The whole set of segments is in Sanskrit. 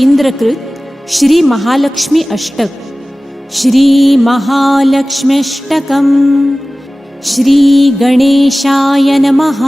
इन्द्रकृत् श्रीमहालक्ष्मी अष्टक। श्रीमहालक्ष्म्यष्टकम्। श्रीगणेशाय नमः।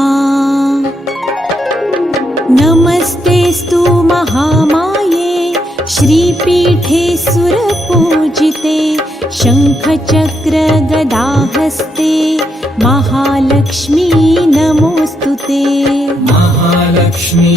नमस्तेस्तु महामाये श्रीपीठे सुरपूजिते शङ्खचक्रगदाहस्ते महालक्ष्मी नमोऽस्तु ते। महालक्ष्मी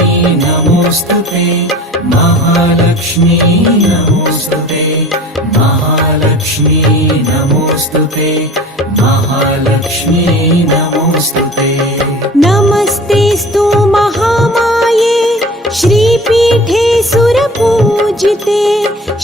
नमोऽस्तु ते महालक्ष्मी नमोऽस्तु ते महालक्ष्मी नमोऽस्तु ते महालक्ष्मी नमोऽस्तु ते नमस्तेस्तु महामाये श्रीपीठे सुरपूजिते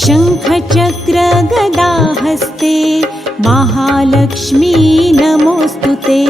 शङ्खचक्रगदाहस्ते महालक्ष्मी नमोऽस्तु ते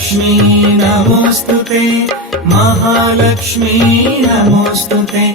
महालक्ष्मी नमोऽस्तु ते। महालक्ष्मी नमोऽस्तु